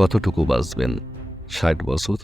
কতটুকু বাঁচবেন? ষাট বছর?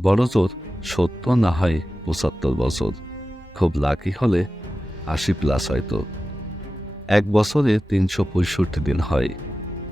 বড় জোর সত্তর না হয় পঁচাত্তর বছর? খুব লাকি হলে আশি প্লাস হয়তো। এক বছরে তিনশো পঁয়ষট্টি দিন হয়।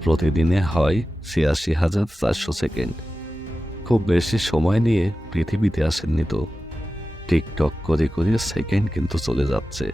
প্রতিদিনে হয় ছিয়াশি হাজার চারশো সেকেন্ড খুব বেশি সময় নিয়ে পৃথিবীতে আসেননি তো। টিকটক করে করে সেকেন্ড কিন্তু চলে যাচ্ছে।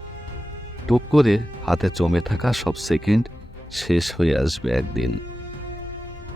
টুক করে হাতে জমে থাকা সব সেকেন্ড শেষ হয়ে আসবে একদিন।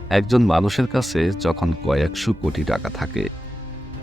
একজন মানুষের কাছে যখন কয়েকশো কোটি টাকা থাকে,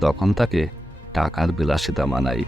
তখন তাকে টাকার বিলাসিতা মানায়।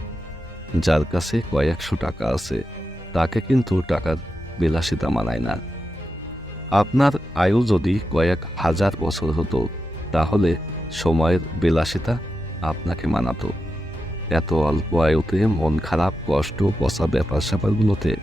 যার কাছে কয়েকশো টাকা আছে, তাকে কিন্তু টাকার বিলাসিতা মানায় না। আপনার আয়ু যদি কয়েক হাজার বছর হতো, তাহলে সময়ের বিলাসিতা আপনাকে মানাতো। এত অল্প আয়ুতে মন খারাপ, কষ্ট বসা ব্যাপার স্যাপারগুলোতে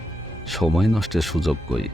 সময় নষ্টের সুযোগ কই।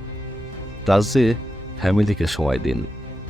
তার যে ফ্যামিলিকে সময় দিন।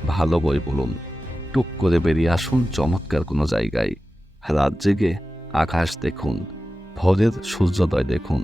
ভালো বই বলুন টুক করে বেরিয়ে আসুন চমৎকার কোনো জায়গায়। রাত জেগে আকাশ দেখুন, ভোরের সূর্যোদয় দেখুন,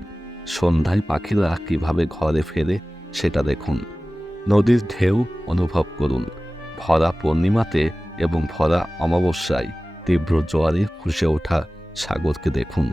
সন্ধ্যায় পাখিরা কীভাবে ঘরে ফেরে সেটা দেখুন। নদীর ঢেউ অনুভব করুন, ভরা পূর্ণিমাতে এবং ভরা অমাবস্যায় তীব্র জোয়ারে ফুসে ওঠা সাগরকে দেখুন।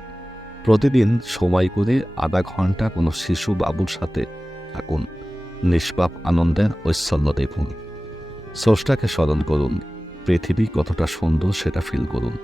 প্রতিদিন সময় করে আধা ঘণ্টা কোনো শিশু বাবুর সাথে থাকুন, নিষ্পাপ আনন্দের ঐশ্বর্য দেখুন। স্রষ্টাকে স্মরণ করুন। পৃথিবী কতটা সুন্দর সেটা ফিল করুন।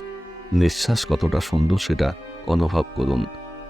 নিঃশ্বাস কতটা সুন্দর সেটা অনুভব করুন।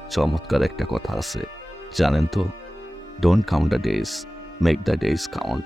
চমৎকার একটা কথা আছে। জানেন তো don't count the days make the days count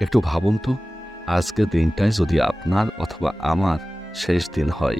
একটু ভাবুন তো, আজকের দিনটাই যদি আপনার অথবা আমার শেষ দিন হয়,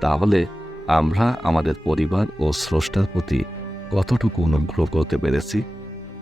তাহলে আমরা আমাদের পরিবার ও স্রষ্টার প্রতি কতটুকু অনুগ্রহ করতে পেরেছি?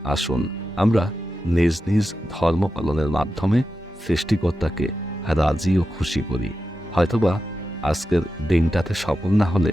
আসুন, আমরা নিজ নিজ ধর্ম পালনের মাধ্যমে সৃষ্টিকর্তাকে রাজি ও খুশি করি। হয়তোবা আজকের দিনটাতে সফল না হলে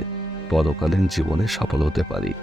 পরকালীন জীবনে সফল হতে পারি।